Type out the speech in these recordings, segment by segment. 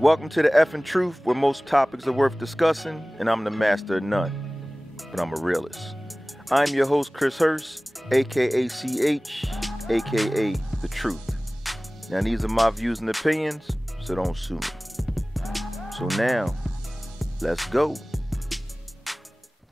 Welcome to the FN truth, where most topics are worth discussing, and I'm the master of none, but I'm a realist. I'm your host, Chris Hurst, aka CH, aka The Truth. Now, these are my views and opinions, so don't sue me. So now, let's go.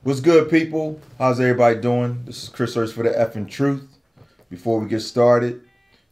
What's good, people? How's everybody doing? This is Chris Hurst for the FN truth. Before we get started,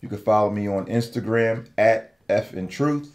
you can follow me on Instagram at FN truth,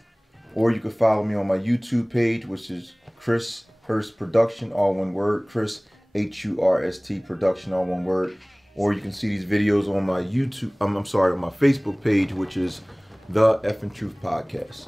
or you can follow me on my YouTube page, which is Chris Hurst Production, all one word. Chris H U R S T Production, all one word. Or you can see these videos on my YouTube. I'm, I'm sorry, on my Facebook page, which is the effing truth podcast.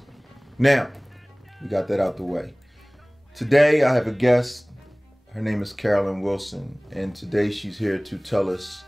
Now, we got that out the way. Today I have a guest. Her name is Carolyn Wilson, and today she's here to tell us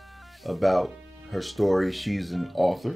about her story. She's an author.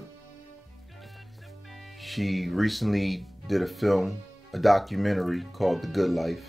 She recently did a film, a documentary called The Good Life,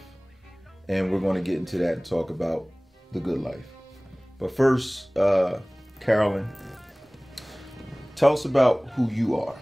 and we're going to get into that and talk about The Good Life. But first, uh, Carolyn, tell us about who you are.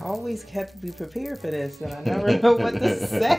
I always have to be prepared for this, and I never know what to say.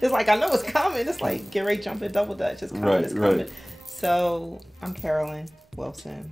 it's like I know it's coming. It's like get ready, jump in double dutch. It's coming. Right, it's coming. right. So I'm Carolyn Wilson.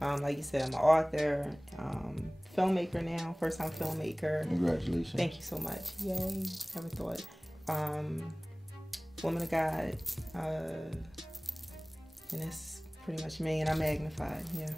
Um, like you said, I'm an author, um, filmmaker now, first time filmmaker. Congratulations. Thank you so much. Yay! Never thought. Um, woman of God, uh, and that's pretty much me. And I'm magnified. Yeah,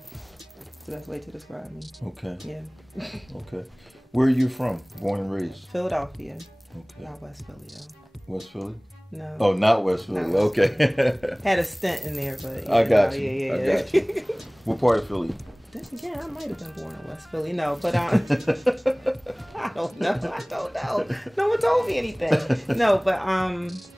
it's the best way to describe me. Okay, Yeah, okay. Where are you from? Born and raised? Philadelphia, Okay. not West Philly though. West Philly? No. Oh, not West Philly. Not West okay. Had a stint in there, but I got you. Yeah, yeah, I yeah. got you. what part of Philly? Then again, I might have been born in West Philly. No, but um, I don't know. I don't know. No one told me anything. No, but um,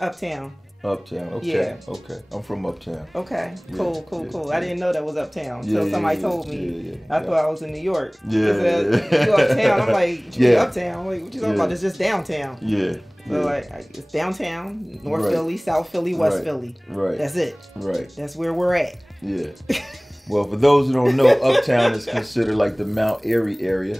uptown. Uptown. Okay. Yeah. Okay. I'm from Uptown. Okay, Yeah, cool, cool, yeah, cool. yeah. I didn't know that was uptown Yeah, until somebody yeah, told me. yeah, yeah, I yeah. thought I was in New York. Yeah, yeah. You uptown? I'm like, you Yeah. uptown? I'm like, what you talking Yeah. about? It's just downtown. Yeah. So yeah. like, it's downtown, North Right. Philly, South Philly, West Right. Philly. right. That's it. right. That's where we're at. Yeah. well, for those who don't know, Uptown is considered like the Mount Airy area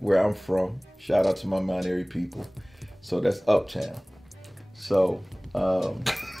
where I'm from. Shout out to my Mount Airy people. So that's Uptown. So, um,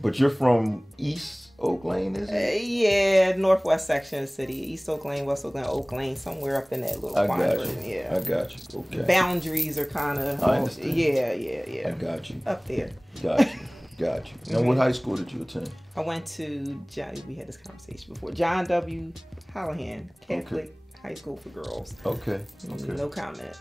but you're from East Oak Lane, is Uh, it? yeah, northwest section of the city, East Oak Lane, West Oak Lane, Oak Lane, somewhere up in that little I got you. Yeah, I got you. Okay. boundaries are kind of. I understand. Yeah, yeah, I yeah. got you. Up there. Got you. Got you. Now, what Mhm. high school did you attend? I went to John. We had this conversation before. John W. Hallahan Catholic High School for Girls. Okay. Okay. No comment.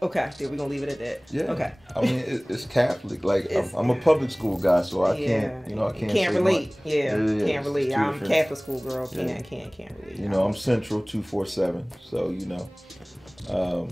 Okay, there we're gonna leave it at that. Yeah. Okay. I mean, it's Catholic. Like It's- I'm, I'm a public school guy, so I yeah. can't, you know, I can't. Can't relate. Yeah, Yeah, yeah, Can't relate. I'm different- Catholic school girl. Can't, Yeah. can't, can't relate. You know, I'm Central two four seven, so you know. Um,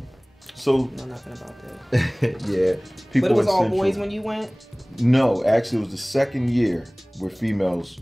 so know nothing about that. yeah, people. But it was all Central- boys when you went. No, actually, it was the second year where females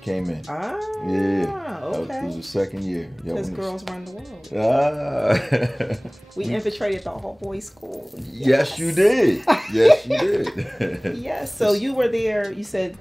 came in. Ah. Yeah, That was- Okay. It was the second year. Yeah, Because when it's- girls run the world. Ah. We infiltrated the all boys school. yes, you did. Yes, you did. Yes. So you were there. You said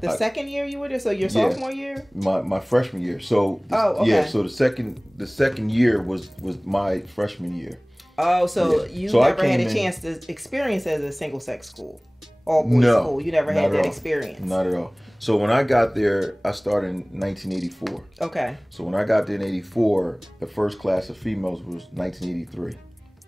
the I- second year you were there. So your Yeah. sophomore year. my my freshman year. So Oh, okay. yeah, so the second the second year was was my freshman year. Oh, so Yeah. you So never had a in- chance to experience as a single sex school, all boys No, school. You never had that all. experience. Not at all. So when I got there, I started in 1984. Okay. So when I got there in 84, the first class of females was 1983.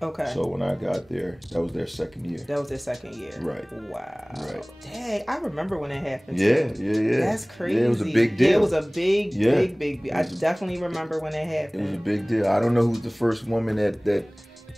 Okay. So when I got there, that was their second year. that was their second year. Right. Wow. Right. Dang, I remember when it happened. Yeah, too. yeah, yeah. That's crazy. Yeah, it was a big deal. Yeah, it was a big, Yeah. big, big, big. I It was a- definitely remember when it happened. It was a big deal. I don't know who's the first woman that that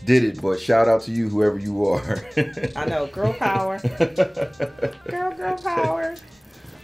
did it, but shout out to you, whoever you are. I know, girl power, girl, girl power.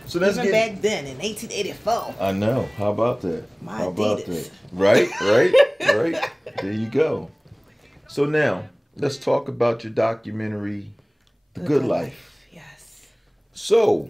So let's Even get. back then in 1884. I know. How about that? My How about that? Right, right, right. There you go. So now let's talk about your documentary, The, Good, Life. Yes. So,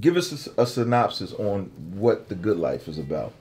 give us a, a synopsis on what The Good Life is about.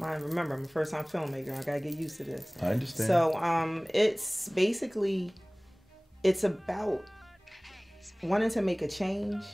I remember, I'm a first time filmmaker. I gotta get used to this. I understand. So, um, it's basically, it's about wanting to make a change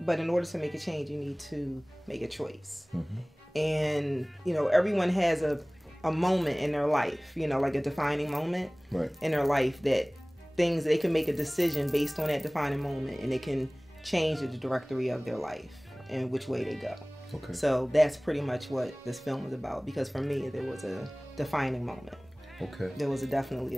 but in order to make a change, you need to make a choice. Mm-hmm. And you know, everyone has a a moment in their life, you know, like a defining moment Right. in their life that things they can make a decision based on that defining moment, and it can change the directory of their life and which way they go. Okay. So that's pretty much what this film was about. Because for me, there was a defining moment. Okay. There was a definitely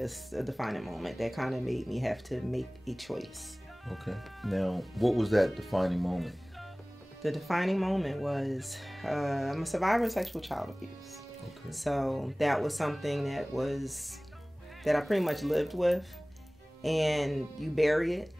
a defining moment that kind of made me have to make a choice. Okay. Now, what was that defining moment? The defining moment was uh, I'm a survivor of sexual child abuse. Okay. So that was something that was that I pretty much lived with, and you bury it.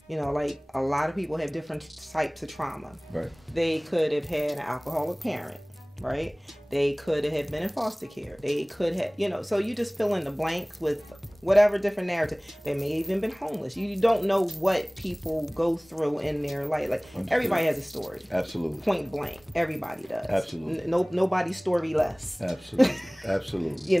You know, like a lot of people have different types of trauma. Right. They could have had an alcoholic parent, right? They could have been in foster care. They could have, you know, so you just fill in the blanks with whatever different narrative. They may even been homeless. You don't know what people go through in their life. Like Understood. everybody has a story. Absolutely. Point blank, everybody does. Absolutely. No, nobody's story less. Absolutely. Absolutely. You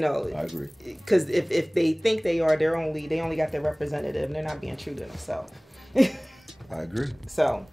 know, I agree. because if, if they think they are, they're only they only got their representative, and they're not being true to themselves. I agree. So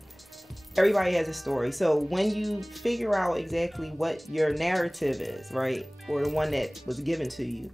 everybody has a story. So when you figure out exactly what your narrative is, right, or the one that was given to you,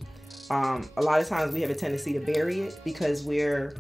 um, a lot of times we have a tendency to bury it because we're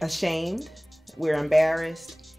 ashamed, we're embarrassed,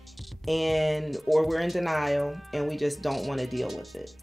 and or we're in denial, and we just don't want to deal with it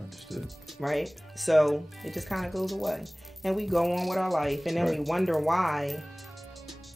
Understood. right? So it just kind of goes away. And we go on with our life, and then we wonder why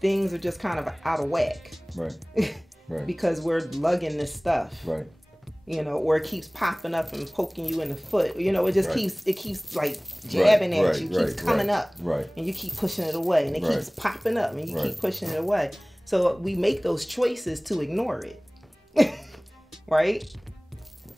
things are just kind of out of whack Right. Right. because we're lugging this stuff, Right. You know, or it keeps popping up and poking you in the foot. You know, it just Right. keeps it keeps like jabbing right, at you, right, keeps coming up, Right. and you keep pushing it away, and it keeps popping up, and you keep pushing it away. So we make those choices to ignore it, right?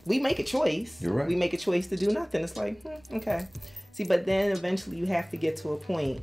We make a choice. You're right. We make a choice to do nothing. It's like, hmm, okay. See, but then eventually you have to get to a point,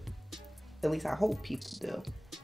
at least I hope people do,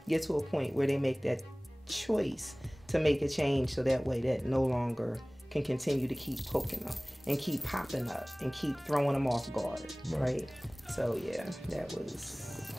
get to a point where they make that choice to make a change so that way that no longer can continue to keep poking them and keep popping up and keep throwing them off guard, Right. right? So, yeah, that was.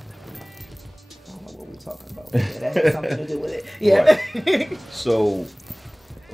I don't know what we're talking about. Yeah, that had something to do with it. Yeah. So,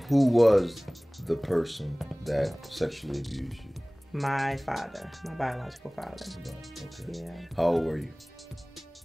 who was the person that sexually abused you? my father, my biological father. Okay. Yeah. How old were you?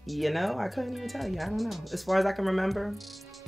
You know, I couldn't even tell you. I don't know. As far as I can remember,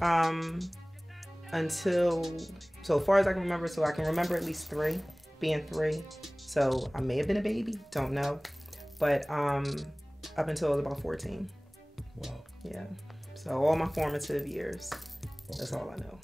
um, until so far as I can remember, so I can remember at least three, being three. So I may have been a baby, don't know, but um, up until I was about fourteen. Wow. Yeah. So all my formative years. That's all I know.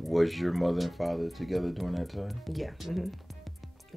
Was your mother and father together during that time? Yeah. Mm-hmm.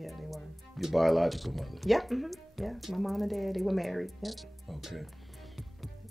Yeah, they were. Your biological mother. Yeah. Mm-hmm. Yeah. My mom and dad, they were married. Yep. Okay.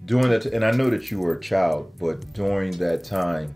During that, and I know that you were a child, but during that time,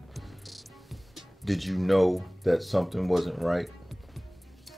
did you know that something wasn't right?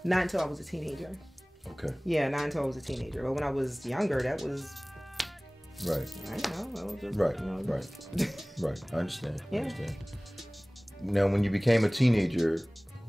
Not until I was a teenager. Okay. Yeah, not until I was a teenager. But when I was younger, that was Right. I know. That was just, Right. you know, Right. Right. I understand. I understand. Now, when you became a teenager,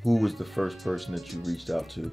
who was the first person that you reached out to?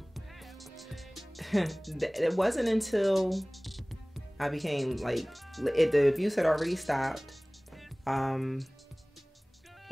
It wasn't until I became like it, the abuse had already stopped, um,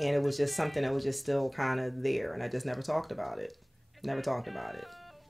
and it was just something that was just still kind of there, and I just never talked about it. Never talked about it.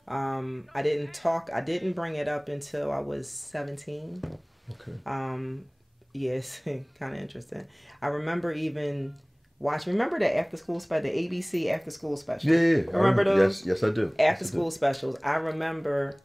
Um, I didn't talk. I didn't bring it up until I was seventeen. Okay. Um, yes, kind of interesting. I remember even watching. Remember the after school special, the ABC after school special. Yeah, yeah. I Remember those? Yes, yes, I do. after Yes, I do. school specials. I remember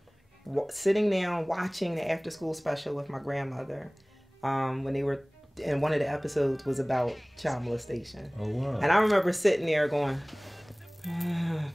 w- sitting down watching the after school special with my grandmother um, when they were, and one of the episodes was about child molestation. Oh wow. And I remember sitting there going,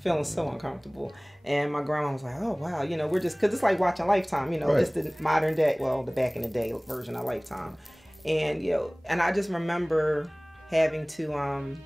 feeling so uncomfortable. And my grandma was like, "Oh wow, you know, we're just because it's like watching Lifetime, you know, Right. it's the modern day, well, the back in the day version of Lifetime." And you know, and I just remember having to um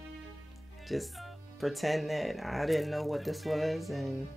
just pretend that I didn't know what this was, and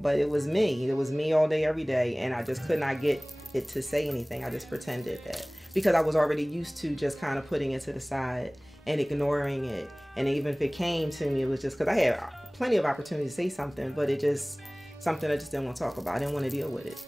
but it was me. It was me all day, every day, and I just could not get it to say anything. I just pretended that because I was already used to just kind of putting it to the side and ignoring it. And even if it came to me, it was just because I had plenty of opportunity to say something, but it just something I just didn't want to talk about. I didn't want to deal with it,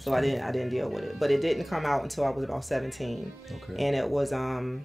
so I didn't. I didn't deal with it. But it didn't come out until I was about seventeen, Okay. and it was um,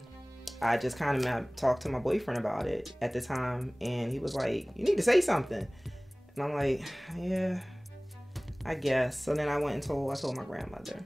I just kind of talked to my boyfriend about it at the time, and he was like, "You need to say something," and I'm like, "Yeah, I guess." So then I went and told I told my grandmother,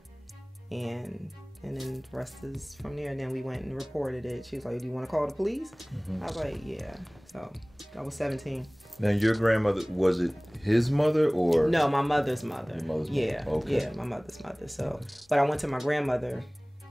and and then the rest is from there. And then we went and reported it. She was like, "Do you want to call the police?" Mhm. I was like, "Yeah." So I was 17. Now, your grandmother was it his mother or No, my mother's mother. Your mother's mother. yeah, Okay. yeah, my mother's mother. So, but I went to my grandmother,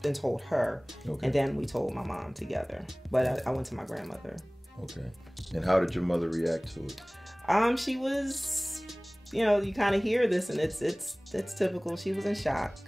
then told her, Okay. and then we told my mom together. But I, I went to my grandmother. Okay. And how did your mother react to it? Um, she was, you know, you kind of hear this, and it's it's it's typical. She was in shock.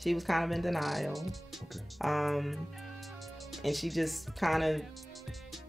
She was kind of in denial. Okay. Um, and she just kind of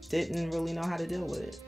didn't really know how to deal with it.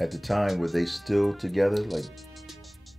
At the time, were they still together? Like,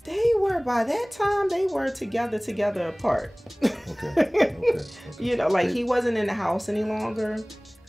They were by that time. They were together, together apart. okay, okay, okay. you know, like he wasn't in the house any longer.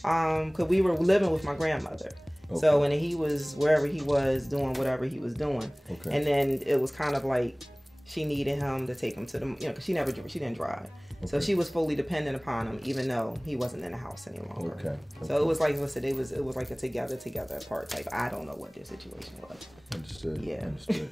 Um, cause we were living with my grandmother. okay, So when he was wherever he was doing whatever he was doing, okay, and then it was kind of like she needed him to take him to the, you know, cause she never, she didn't drive, so she was fully dependent upon him, even though he wasn't in the house any longer. okay. So it was like said, it was it was like a together together part type. I don't know what their situation was. understood. Yeah. understood.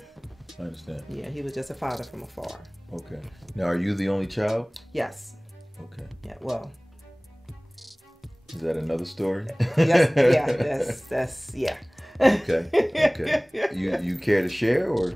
I understand. Yeah, he was just a father from afar. Okay. Now, are you the only child? Yes. Okay. Yeah. Well. Is that another story? Yes. yeah. That's that's yeah. okay. Okay. You you care to share or?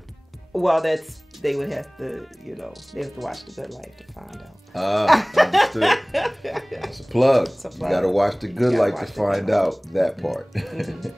Well, that's they would have to, you know, they have to watch The Good Life to find out. Ah, understood. It's a plug. It's a You plug. got to watch the good life to find out that part. Mhm.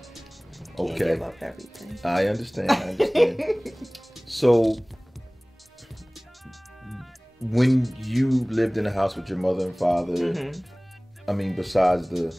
Can't okay. give up everything. I understand. I understand. so, when you lived in a house with your mother and father, Mhm. I mean, besides the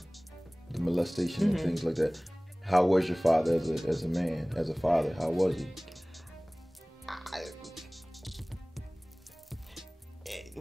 the molestation and Mhm. things like that, how was your father as a as a man, as a father? How was he?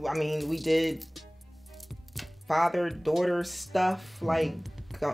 I mean, we did father daughter stuff like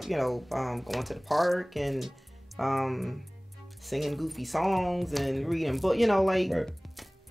you know um, going to the park and um, singing goofy songs and reading book. You know, like Right.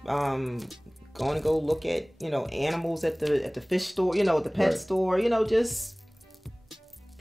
um, going to go look at you know animals at the at the fish store. You know, at the pet Right. store. You know, just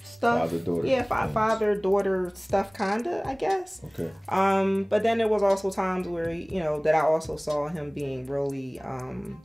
stuff. Father daughter. Yeah, fa- father daughter stuff, kinda. I guess. Okay. Um, but then there was also times where you know that I also saw him being really um,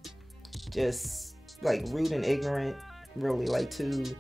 just like rude and ignorant, really like to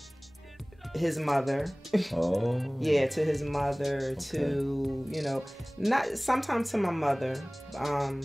his mother. Oh. yeah, to his mother, to you know, not sometimes to my mother. Um,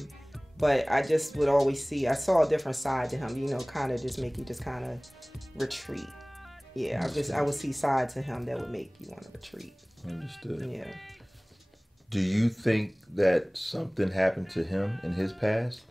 but I just would always see I saw a different side to him. You know, kind of just make you just kind of retreat. Yeah, I just I would see sides to him that would make you want to retreat. Understood. Yeah. Do you think that something happened to him in his past?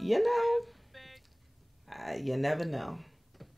You know, I, you never know.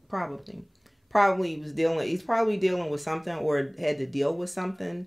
Probably, probably he was dealing. He's probably dealing with something or had to deal with something.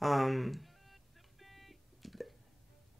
Um,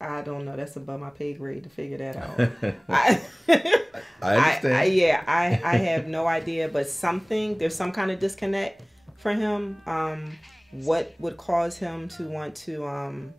I don't know. That's above my pay grade to figure that out. I, I understand. I, yeah, I, I have no idea, but something there's some kind of disconnect for him. Um, what would cause him to want to um,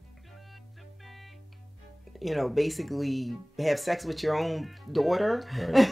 you know, basically have sex with your own daughter, Right.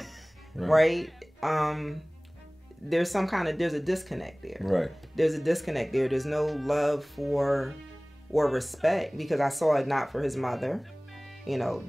Right? Um, there's some kind of there's a disconnect there. Right. There's a disconnect there. There's no love for or respect because I saw it not for his mother, you know,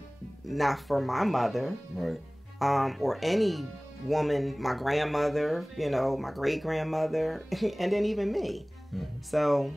not for my mother, Right. um, or any woman, my grandmother, you know, my great grandmother, and then even me. Mhm. So,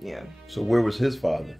yeah, So where was his father?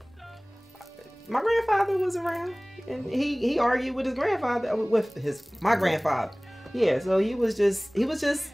My grandfather was around, and he he argued with his grandfather with his my grandfather. Yeah, so he was just he was just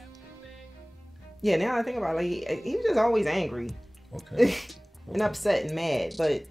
yeah. Now I think about it, like he, he was just always angry Okay. and upset and mad, but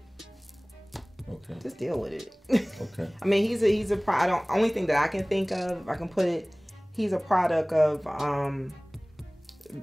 Okay. just deal with it. Okay. I mean, he's a he's a pro. I don't only thing that I can think of. I can put it. He's a product of um,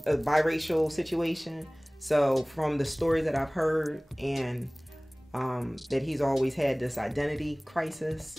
a biracial situation. So from the stories that I've heard, and um, that he's always had this identity crisis,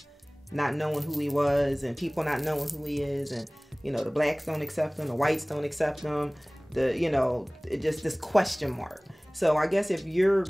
not knowing who he was, and people not knowing who he is, and you know the blacks don't accept him, the whites don't accept him, the you know it just this question mark. So I guess if you're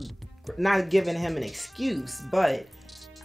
not giving him an excuse, but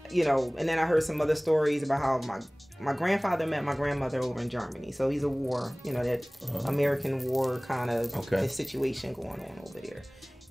you know, and then I heard some other stories about how my my grandfather met my grandmother over in Germany, so he's a war, you know, that Uh-huh. American war kind of Okay. situation going on over there.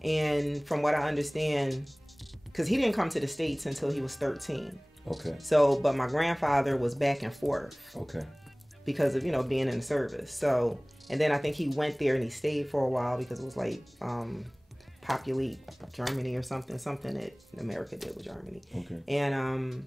And from what I understand, because he didn't come to the states until he was 13. Okay. So, but my grandfather was back and forth Okay. because of you know being in the service. So, and then I think he went there and he stayed for a while because it was like um, populate Germany or something, something that America did with Germany. Okay. And um,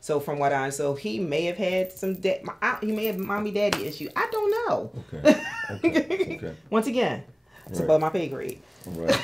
so from what I so he may have had some debt. he may have mommy daddy issue. I don't know. Okay. Okay. Okay. Once again, it's Right. above my pay grade. Right.